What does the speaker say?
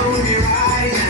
down with your eyes.